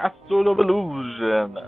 Castle of Illusion.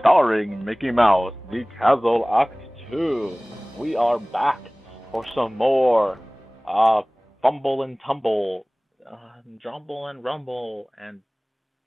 Starring Mickey Mouse, The Castle Act 2. We are back for some more uh, Fumble and Tumble, uh, Drumble and Rumble, and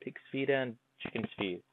Pig's Feet and Chicken's Feet.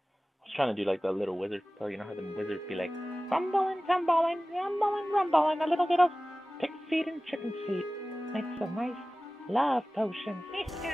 I was trying to do like the little wizard part, you know how the wizards be like, Fumble and Tumble and Rumble and Rumble, and a little bit of Pig's Feet and Chicken's Feet. Makes a nice love potion.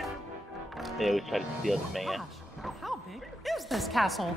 they always try to steal the man. Gosh, how big is this castle?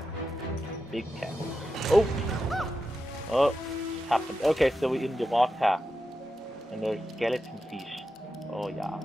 Big castle. Oh! Oh, happened. Okay, so we're in the water. And there's skeleton fish. Oh, yeah.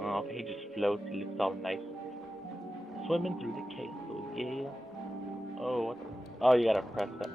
Oh, okay, he just floats. He looks all nice. Swimming through the castle, yeah. Oh, what? Oh, you gotta press that.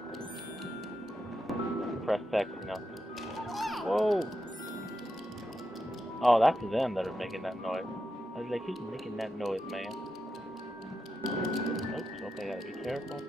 Press X, you know. Whoa! Oh, that's them that are making that noise. I was like, who's making that noise, man? Oops, okay, gotta be careful.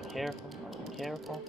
Be careful, be careful.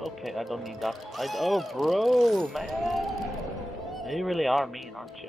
Okay, I don't need that. I, oh, bro, man! You really are mean, aren't you?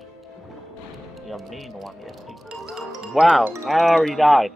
You're a mean one, yes. Wow, I already died.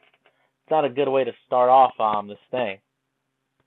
It's not a good way to start off um this thing.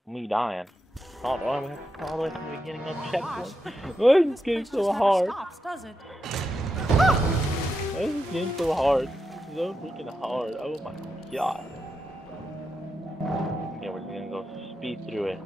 Me dying. Oh, do I have to all the way from the beginning of checkpoint? Oh, this game's so hard. Stops, does it? Why is this game so hard? It's so freaking hard. Oh my god. Yeah, we're gonna go speed through it.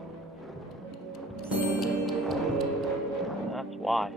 That's why.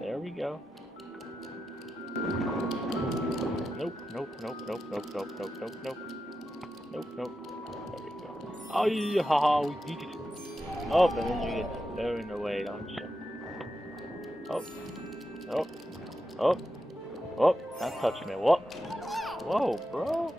There we go. Nope, nope, nope, nope, nope, nope, nope, nope, nope. Nope, nope. There we go. Oh, haha, we did it. Oh, and then you get thrown away, don't you? Oh. Oh. Oh. Oh. That touched me. What? Whoa, bro.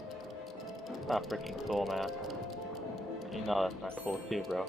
That's not freaking cool, man. You know that's not cool too, bro.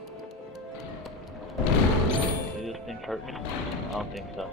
Did this thing hurt me? I don't think so.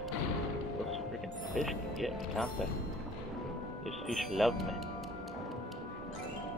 Those freaking fish can get me, can't they? These fish love me.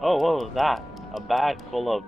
Oh, what was that? A bag full of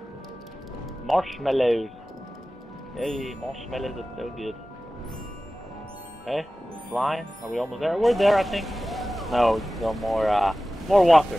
marshmallows. Hey, marshmallows are so good. Okay, flying. Are we almost there? We're there, I think. No, still more, uh, more water.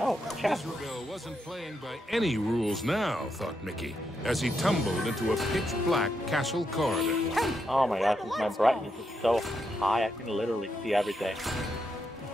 Oh, chest. Mizrabel wasn't playing by any rules now, thought Mickey, as he tumbled into a pitch-black castle corridor. Oh my gosh, my brightness is so high, I can literally see everything.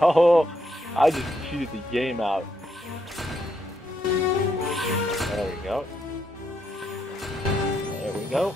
Oh, I just cheated the game out. There we go. There we go.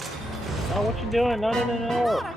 Oh, what you doing? No, no, no, no.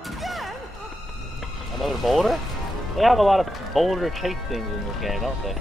Another boulder? They have a lot of boulder chase things in this game, don't they?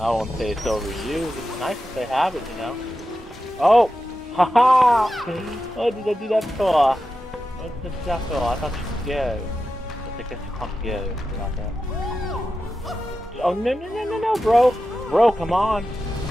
I won't say it's overused. It's nice that they have it, you know. Oh! Haha! What oh, did I do that for? What did I do that for? I thought you go. But I guess you can't go. Oh, no, no, no, no, no, bro! Bro, come on!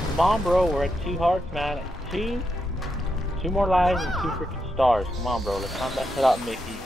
Come on, bro. We're at two hearts, man. Two, two more lives and two freaking stars. Come on, bro. Let's not mess it up, Mickey.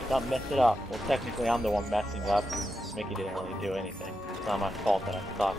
Let's not mess it up. Well, technically, I'm the one messing up. Mickey didn't really do anything. It's not my fault that I suck.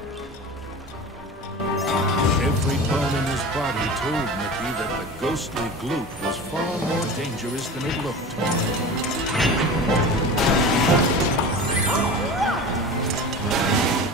Every bone in his body told Mickey that the ghostly gloop was far more dangerous than it looked.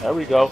There we go.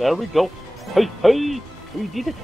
There we go. Hey, hey! We did it!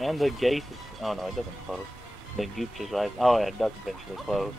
And the gate is... Oh, no, it doesn't close. The goop just rises. Oh, yeah, it does eventually close.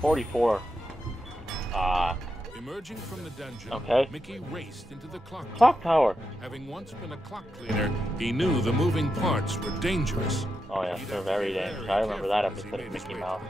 44. Ah, Emerging from the dungeon, Okay. Mickey raced into the clock. clock tower. Having once been a clock cleaner, he knew the moving parts were dangerous. Oh, yeah, they're very dangerous. I remember that episode of Mickey Mouse.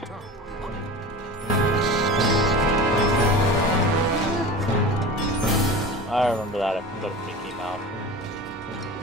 I remember that episode of Mickey Mouse.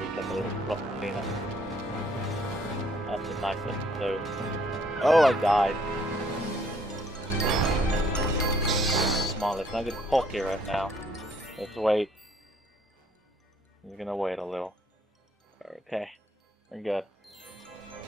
He's like a little clock cleaner. That's a nice episode. Oh, I died. Come let's not get cocky right now. Let's wait. We're gonna wait a little. Okay, we're good.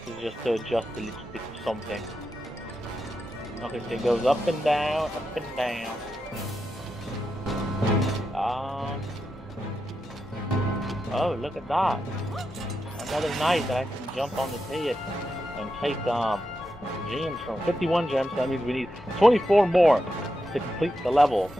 This is just to adjust a little bit of something. Okay, so it goes up and down, up and down. Oh, look at that. another knight that I can jump on the head and take um gems from 51 gems. So that means we need 24 more to complete the level.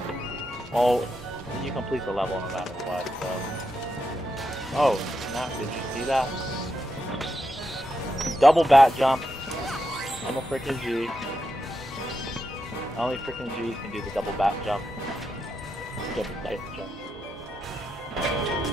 Oh, you complete the level no matter what. So. Oh, snap! Did you see that? Double bat jump. I'm a freaking G. Only freaking G's can do the double bat jump. Double bat jump.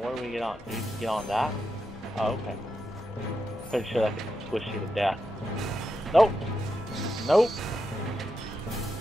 Uh, where do we get on? Do get on that? Oh, okay. Pretty sure that can squish you to death. Nope. Nope.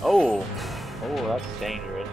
Oh. Oh, that's dangerous.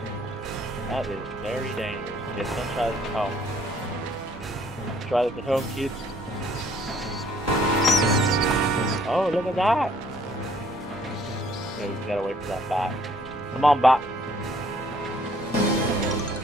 That is very dangerous. Kids, don't try this at home. Try this at home, kids. Oh, look at that! We gotta wait for that bat. Come on, bat.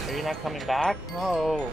Are you not coming back? No.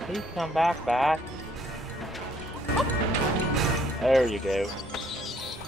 Please come back, bat. There you go.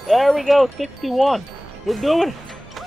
There we go, 61. We're doing it.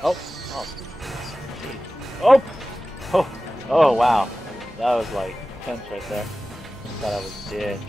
Oh, oh. Oh, oh, oh, wow. That was like tense right there. I Thought I was dead.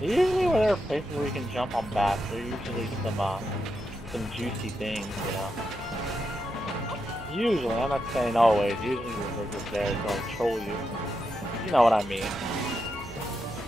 Usually when there are places where you can jump on bats, there are usually some, uh, some juicy things, you know. Usually, I'm not saying always, usually they're just there to troll you. You know what I mean.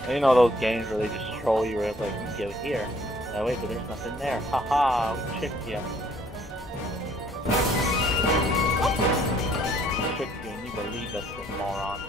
And you know those games where they just troll you where it's like, you go here. Oh wait, but there's nothing there. Haha, we tricked you. Tricked you and you believed us, you moron.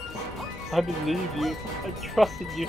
I believe you. I trusted you.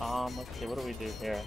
Um, let's see, what do we do here?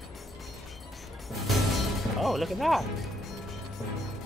Oh, look at that!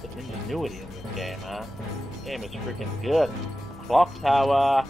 The ingenuity in this game, huh? This game is freaking good. Clock tower!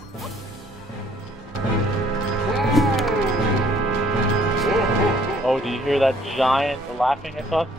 Oh, do you hear that giant laughing at us?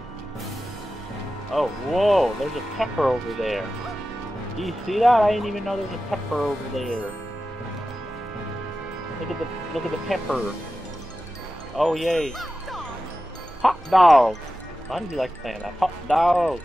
Oh, whoa, there's a pepper over there. Do you see that? I didn't even know there was a pepper over there. Look at the look at the pepper. Oh yay. Hot dog. Why did you like saying that? Hot dog.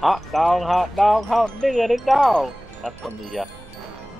Hot dog, hot dog, hot diggity dog. That's from the uh,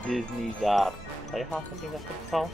Disney's uh, Playhouse, I think that's what it's called.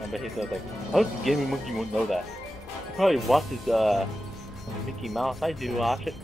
And but he says like, how does Gaming Monkey won't know that? He probably watches uh, Mickey Mouse. I do watch it.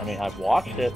I mean, I've watched it.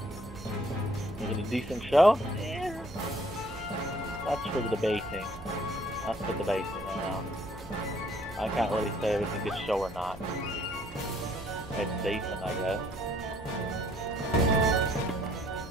Is it a decent show? Yeah. That's for the debating. That's for debating, know. I can't really say if it's a good show or not. It's decent, I guess.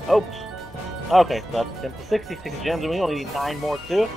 Oops. Okay, so that's down to 66 gems, and we only need 9 more too.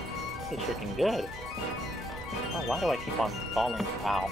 Is freaking good. Oh, why do I keep on falling? Ow.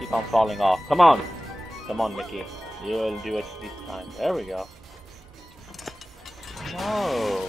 Keep on falling off. Come on! Come on, Mickey. You'll do it this time. There we go. No.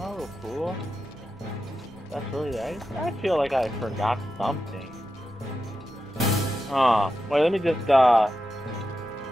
Oh, cool. That's really nice. I feel like I forgot something. Ah, wait, let me just, uh,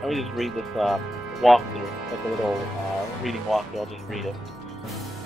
let me just read this, uh, walkthrough. Like a little, uh, reading walkthrough. I'll just read it.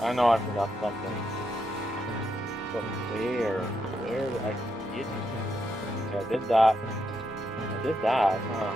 I know I forgot something. But where? Where did I get it? I did that. I did that, huh?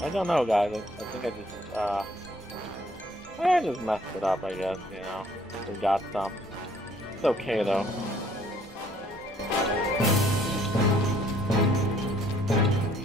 I don't know, guys. I, I think I just, uh, I just messed it up, I guess, you know. Forgot some. It's okay, though.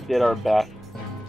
Did our best.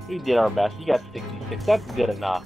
We did our best. You got 66. That's good enough.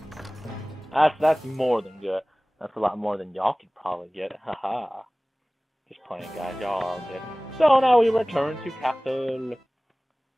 That's, that's more than good. That's a lot more than y'all could probably get. Haha. Just playing, guys. Y'all all good. So now we return to Castle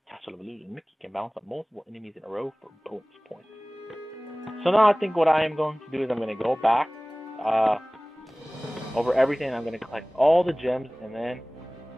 Castle of Illusion. Mickey can bounce up multiple enemies in a row for bonus points. So now I think what I am going to do is I'm going to go back uh, over everything. I'm going to collect all the gems and then,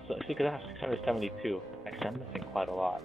so see, because I have 672. Actually, I'm missing quite a lot.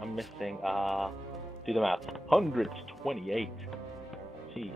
I'm missing, uh, do the math, 128. Jeez.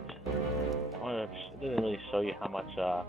It doesn't really show you how much, uh,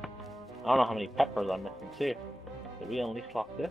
I don't know how many peppers I'm missing too. Did we at least lock this?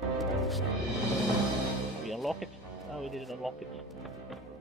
Did we unlock it? No, we didn't unlock it.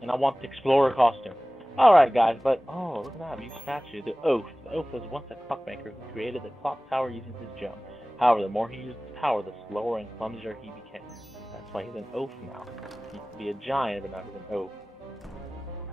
And I want the Explorer costume. Alright guys, but oh look at that, new statue. The Oaf. The Oaf was once a clockmaker who created the clock tower using his gem. However, the more he used his power, the slower and clumsier he became. That's why he's an oaf now. He used to be a giant, but now he's an oaf.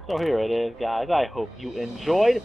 So here it is, guys. I hope you enjoyed.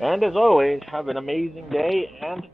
And as always, have an amazing day and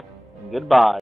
goodbye.